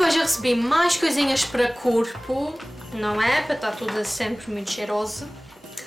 Depois eu recebi mais coisinhas para corpo, não é? Para estar toda sempre muito cheirosa.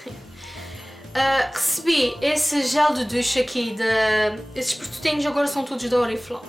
Uh, recebi esse gel de duche aqui, de, esses produtinhos agora são todos da Oriflame,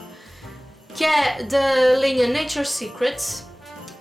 que é da linha Nature Secrets,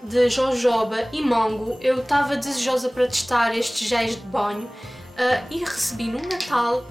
de jojoba e mango. Eu estava desejosa para testar estes géis de banho uh, e recebi no Natal.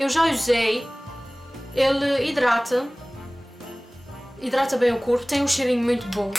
Eu já usei, ele hidrata, hidrata bem o corpo, tem um cheirinho muito bom,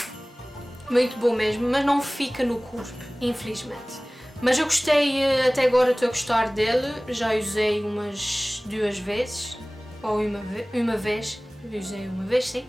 muito bom mesmo, mas não fica no corpo, infelizmente. Mas eu gostei, eh, até agora estou a gostar dele, já usei umas duas vezes, ou uma, uma vez, usei uma vez sim.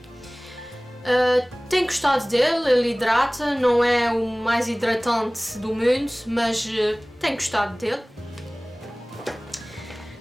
Uh, tenho gostado dele, ele hidrata, não é o mais hidratante do mundo, mas uh, tenho gostado dele.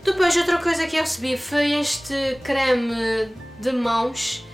Depois outra coisa que eu recebi foi este creme de mãos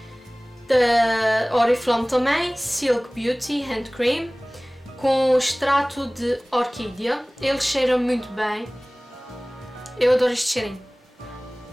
da Oriflame também, Silk Beauty Hand Cream com extrato de orquídea. Ele cheira muito bem. Eu adoro este cheirinho.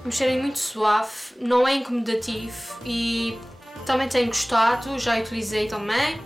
Um cheirinho muito suave, não é incomodativo e também tenho gostado, já utilizei também.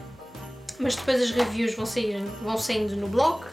Mas depois as reviews vão, sair, vão saindo no blog.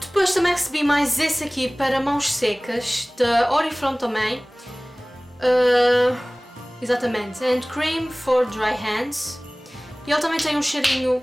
Depois também recebi mais esse aqui para mãos secas, da Oriflame também. Uh, exatamente, Hand Cream for Dry Hands. E ele também tem um cheirinho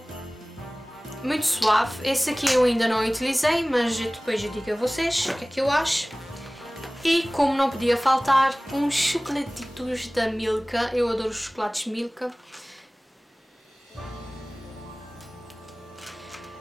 muito suave. Esse aqui eu ainda não utilizei, mas depois eu digo a vocês o que é que eu acho. E como não podia faltar, uns chocolatitos da Milka. Eu adoro os chocolates Milka.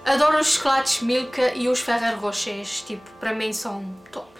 Adoro os chocolates Milka e os Ferrero Rochers, tipo, para mim são top.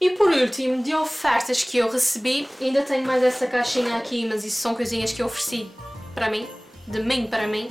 E por último, de ofertas que eu recebi, ainda tenho mais essa caixinha aqui, mas isso são coisinhas que eu ofereci para mim, de mim para mim.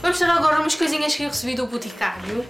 Vamos ter agora umas coisinhas que eu recebi do Boticário.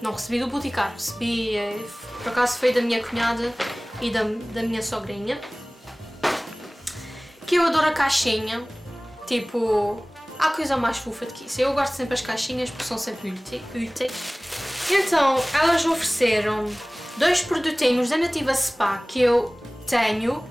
Não recebi do Boticário, recebi, eh, por acaso foi da minha cunhada e da, da minha sogrinha. Que eu adoro a caixinha, tipo, há coisa mais fofa do que isso. Eu gosto sempre das caixinhas porque são sempre úteis. Então, elas ofereceram dois produtinhos da Nativa Spa que eu tenho, uh,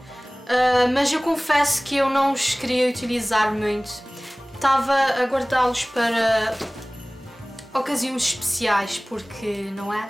mas eu confesso que eu não os queria utilizar muito estava a guardá-los para ocasiões especiais, porque não é?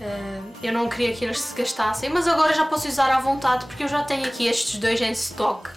Uh, eu não queria que eles se gastassem, mas agora já posso usar à vontade porque eu já tenho aqui estes dois em stock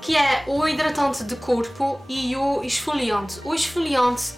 que é o hidratante de corpo e o esfoliante. O esfoliante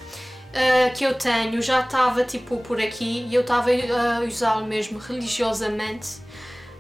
uh, que eu tenho já estava tipo por aqui e eu estava a usá-lo mesmo religiosamente,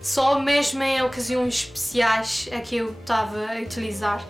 só mesmo em ocasiões especiais é que eu estava a utilizar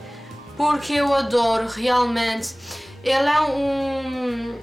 porque eu adoro realmente. Ele é um.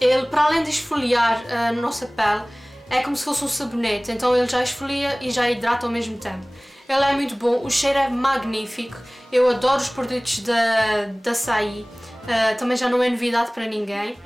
Ele, para além de esfoliar a nossa pele, é como se fosse um sabonete, então ele já esfolia e já hidrata ao mesmo tempo. Ele é muito bom, o cheiro é magnífico, eu adoro os produtos da, da açaí, uh, também já não é novidade para ninguém,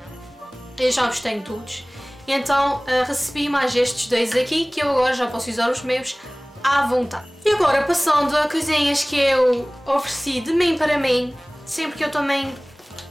eu já os tenho todos. Então uh, recebi mais estes dois aqui, que eu agora já posso usar os meus à vontade. E agora passando a coisinhas que eu ofereci de mim para mim, sempre que eu também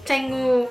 tenho,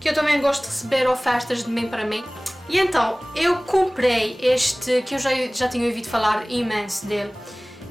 que eu também gosto de receber ofertas de mim para mim. E então, eu comprei este, que eu já, já tinha ouvido falar imenso dele,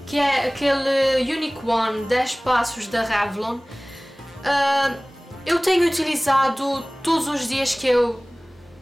que é aquele Unique One 10 passos da Revlon. Uh, eu tenho utilizado todos os dias que eu,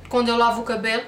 quando eu lavo o cabelo,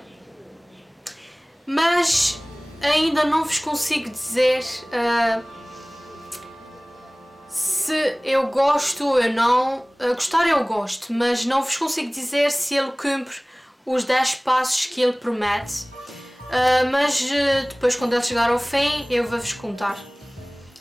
mas ainda não vos consigo dizer uh, se eu gosto ou não. Uh, gostar eu gosto, mas não vos consigo dizer se ele cumpre os 10 passos que ele promete. Uh, mas depois, quando ele chegar ao fim, eu vou-vos contar.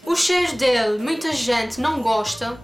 O cheiro dele, muita gente não gosta,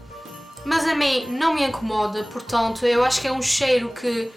mas a mim não me incomoda, portanto, eu acho que é um cheiro que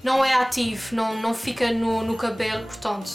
não é ativo, não, não fica no, no cabelo, portanto,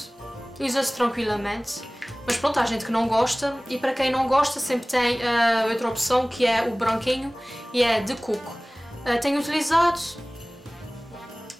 usa-se tranquilamente. Mas pronto, há gente que não gosta e para quem não gosta sempre tem uh, outra opção que é o branquinho e é de coco. Uh, tenho utilizado,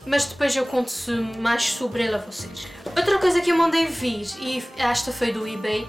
mas depois eu conto mais sobre ele a vocês. Outra coisa que eu mandei vir, e esta foi do eBay,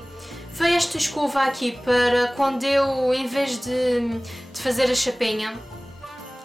foi esta escova aqui para quando eu, em vez de, de fazer a chapinha,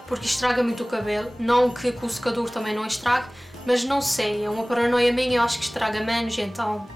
porque estraga muito o cabelo, não que com o secador também não estrague, mas não sei, é uma paranoia minha, eu acho que estraga menos, então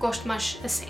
gosto mais assim.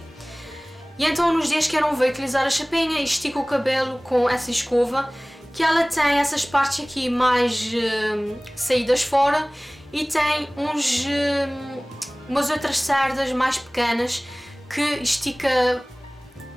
E então nos dias que eu não vou utilizar a chapinha, estico o cabelo com essa escova, que ela tem essas partes aqui mais uh, saídas fora e tem uns, uh, umas outras cerdas mais pequenas que estica,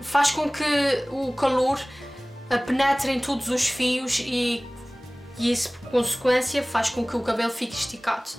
faz com que o calor penetre em todos os fios e, e isso por consequência faz com que o cabelo fique esticado.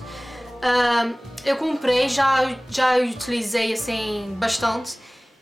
Uh, eu comprei, já, já utilizei assim bastante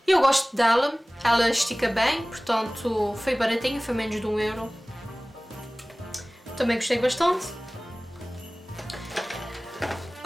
e eu gosto dela, ela estica bem, portanto foi baratinha, foi menos de um euro. Também gostei bastante.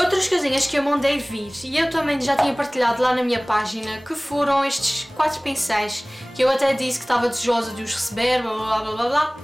Outras coisinhas que eu mandei vir e eu também já tinha partilhado lá na minha página que foram estes quatro pincéis que eu até disse que estava desejosa de os receber, blá blá blá blá blá.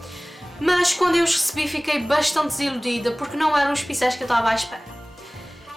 Mas quando eu os recebi fiquei bastante desiludida porque não eram os pincéis que eu estava à espera.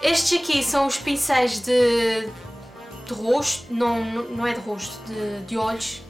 Estes aqui são os pincéis de de rosto, não, não é de rosto, de, de olhos,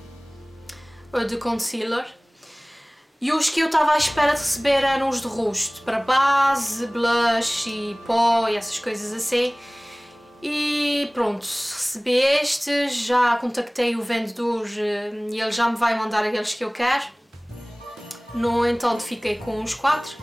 de concealer. E os que eu estava à espera de receber eram os de rosto, para base, blush e pó e essas coisas assim. E pronto, recebi estes, já contactei o vendedor eh, e ele já me vai mandar aqueles que eu quero. No entanto fiquei com os quatro.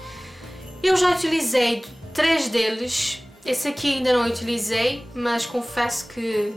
Eu já utilizei três deles esse aqui ainda não utilizei, mas confesso que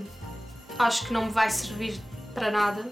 acho que não me vai servir para nada.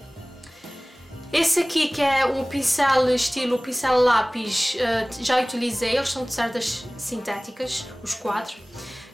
Esse aqui que é um pincel estilo pincel lápis, eh, já utilizei, eles são de cerdas sintéticas, os quatro.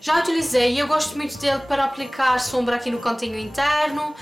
Já utilizei e eu gosto muito dele para aplicar sombra aqui no cantinho interno,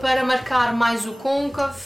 para marcar mais o côncavo,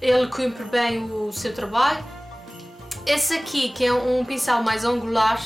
ele cumpre bem o seu trabalho. Esse aqui que é um pincel mais angular,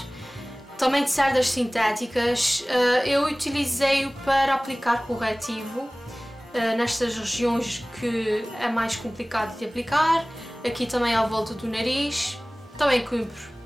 também de cerdas sintéticas, eh, eu utilizei-o para aplicar corretivo eh, nestas regiões que é mais complicado de aplicar, aqui também à volta do nariz, também cumpre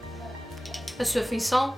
a sua função,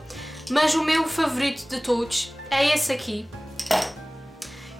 mas o meu favorito de todos é esse aqui,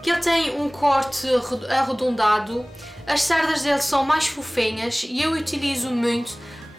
que ele tem um corte arredondado, as cerdas dele são mais fofinhas e eu utilizo muito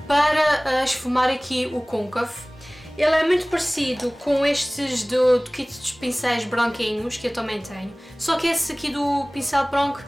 para uh, esfumar aqui o côncavo ele é muito parecido com estes do, do kit dos pincéis branquinhos, que eu também tenho. Só que esse aqui do pincel branco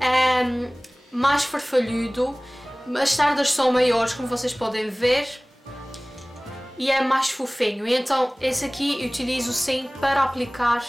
é hum, mais farfalhudo. As sardas são maiores, como vocês podem ver. E é mais fofinho. Então esse aqui eu utilizo sim para aplicar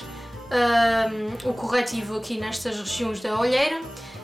um, o corretivo aqui nestas regiões da olheira.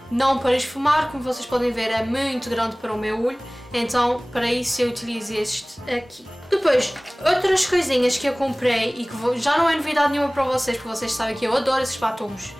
Não para esfumar, como vocês podem ver é muito grande para o meu olho. Então para isso eu utilizo este aqui. Depois, outras coisinhas que eu comprei e que vou, já não é novidade nenhuma para vocês, porque vocês sabem que eu adoro esses batons,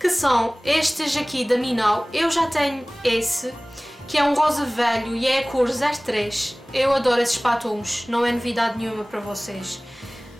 que são estes aqui da Minal. Eu já tenho esse, que é um rosa velho e é a cor 03. Eu adoro esses batons, não é novidade nenhuma para vocês.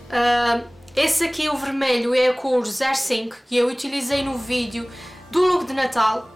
Uh, esse aqui, o vermelho, é a cor 05 e eu utilizei no vídeo do look de Natal,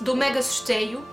do Mega Sorteio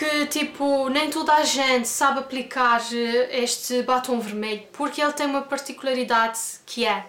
que tipo nem toda a gente sabe aplicar eh, este batom vermelho porque ele tem uma particularidade que é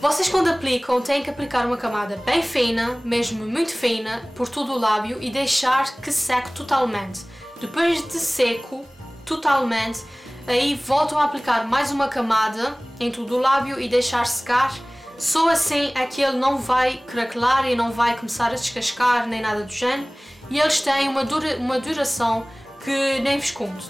vocês quando aplicam têm que aplicar uma camada bem fina, mesmo muito fina, por todo o lábio e deixar que seque totalmente. Depois de seco totalmente, aí voltam a aplicar mais uma camada em todo o lábio e deixar secar. Só assim é que ele não vai craquelar e não vai começar a descascar nem nada do género e eles têm uma, dura, uma duração que nem vos conto,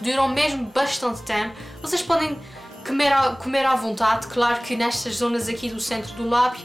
duram mesmo bastante tempo. Vocês podem comer, comer à vontade, claro que nestas zonas aqui do centro do lábio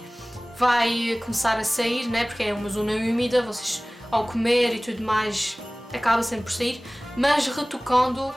vai começar a sair, né? porque é uma zona úmida, vocês ao comer e tudo mais acaba sempre por sair, mas retocando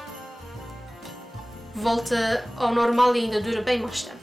volta ao normal e ainda dura bem mais tempo.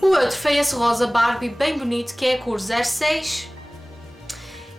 O outro foi esse rosa Barbie bem bonito que é a cor 06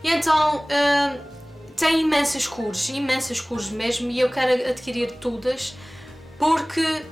e então uh, tem imensas cores, imensas cores mesmo, e eu quero adquirir todas porque,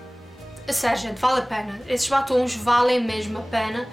sério, gente, vale a pena. Esses batons valem mesmo a pena.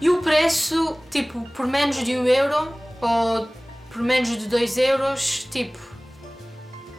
E o preço, tipo, por menos de 1 um euro ou por menos de 2 euros, tipo,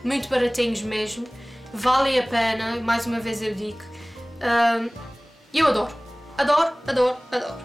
muito baratinhos mesmo. Valem a pena, mais uma vez eu digo. Um, eu adoro, adoro, adoro, adoro.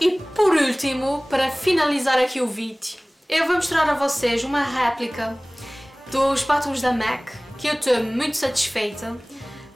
E por último, para finalizar aqui o vídeo, eu vou mostrar a vocês uma réplica dos batons da MAC que eu estou muito satisfeita.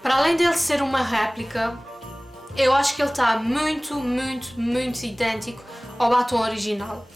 Para além dele ser uma réplica, eu acho que ele está muito, muito, muito idêntico ao batom original.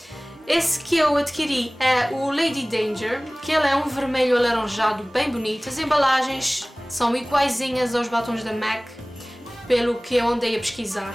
Esse que eu adquiri é o Lady Danger, que ele é um vermelho alaranjado bem bonito. As embalagens são iguaizinhas aos batons da MAC, pelo que eu andei a pesquisar.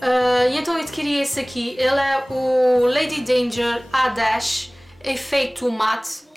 Uh, e então eu adquiri esse aqui, ele é o Lady Danger A10 efeito matte.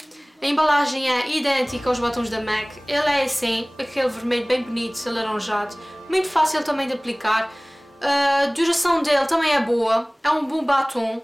A embalagem é idêntica aos batons da MAC, ele é assim, aquele vermelho bem bonito, alaranjado, muito fácil também de aplicar. A duração dele também é boa, é um bom batom.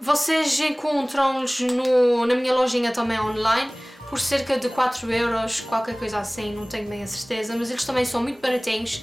Vocês encontram-os na minha lojinha também online por cerca de 4 euros, qualquer coisa assim, não tenho bem a certeza, mas eles também são muito baratinhos.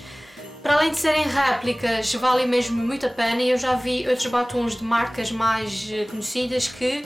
Para além de serem réplicas, valem mesmo muito a pena e eu já vi outros batons de marcas mais eh, conhecidas que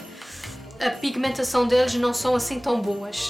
a pigmentação deles não são assim tão boas.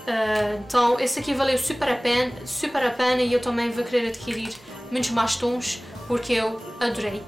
Uh, então esse aqui valeu super a, pena, super a pena e eu também vou querer adquirir muitos mais tons porque eu adorei.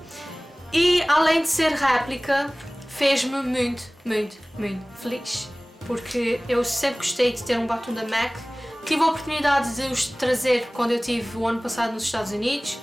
E além de ser réplica, fez-me muito, muito, muito feliz. Porque eu sempre gostei de ter um batom da MAC Tive a oportunidade de os trazer quando eu tive o ano passado nos Estados Unidos.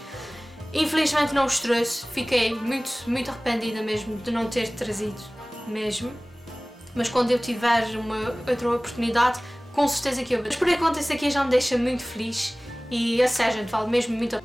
Infelizmente não os trouxe, fiquei muito, muito arrependida mesmo de não ter trazido mesmo. Mas quando eu tiver uma outra oportunidade, com certeza que eu... Mas por enquanto esse aqui já me deixa muito feliz e a sério, vale mesmo muito a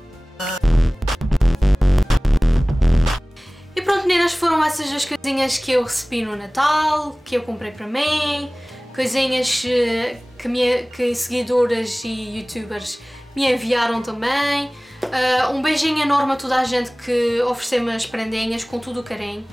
E pronto meninas, foram essas as coisinhas que eu recebi no Natal, que eu comprei para mim, coisinhas eh, que, minha, que seguidoras e youtubers me enviaram também. Uh, um beijinho enorme a toda a gente que ofereceu-me as prendinhas com tudo o carinho.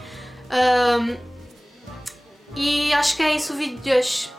Um, e acho que é isso o vídeo de hoje.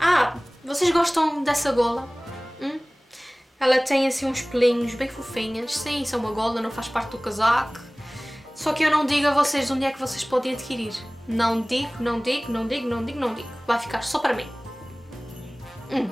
Ah, vocês gostam dessa gola? Hum? Ela tem assim uns pelinhos bem fofinhas. Sim, isso é uma gola, não faz parte do casaco. Só que eu não digo a vocês onde é que vocês podem adquirir. Não digo, não digo, não digo, não digo, não digo. Vai ficar só para mim. Hum.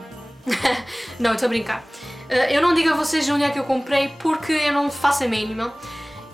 não, estou a brincar. Uh, eu não digo a vocês onde é que eu comprei porque eu não faço a mínima.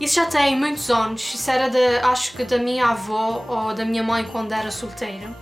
Isso já tem muitos anos. Isso era, de, acho que da minha avó ou da minha mãe quando era solteira.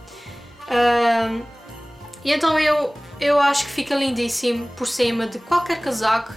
Uh, e então eu, eu acho que fica lindíssimo por cima de qualquer casaco.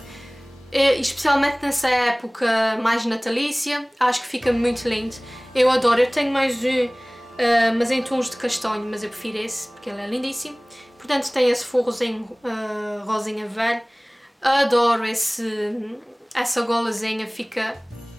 Especialmente nessa época mais natalícia. Acho que fica muito lindo. Eu adoro. Eu tenho mais um, uh, mas em tons de castanho, mas eu prefiro esse porque ele é lindíssimo. Portanto tem esse forrozinho uh, rosinha velho. Adoro esse, essa golazinha, fica...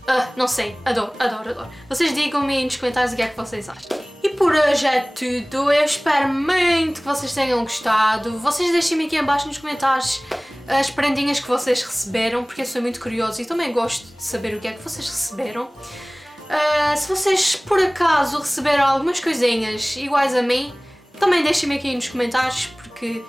Uh, não sei, adoro, adoro, adoro. Vocês digam-me nos comentários o que é que vocês acham. E por hoje é tudo, eu espero muito que vocês tenham gostado. Vocês deixem-me aqui abaixo nos comentários as prendinhas que vocês receberam, porque eu sou muito curiosa e também gosto de saber o que é que vocês receberam. Uh, se vocês por acaso receberam algumas coisinhas iguais a mim, também deixem-me aqui nos comentários porque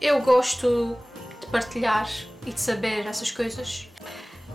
eu gosto de partilhar e de saber essas coisas.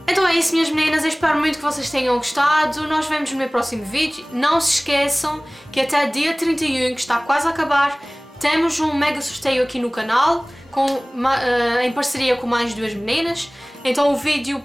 Então é isso minhas meninas, eu espero muito que vocês tenham gostado, nós vemos no meu próximo vídeo. Não se esqueçam que até dia 31, que está quase a acabar, temos um mega sorteio aqui no canal, com, uh, em parceria com mais duas meninas. Então o vídeo,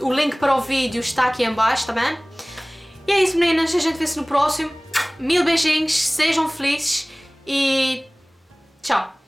o link para o vídeo está aqui em baixo, tá bem? E é isso meninas, a gente vê-se no próximo. Mil beijinhos, sejam felizes e tchau!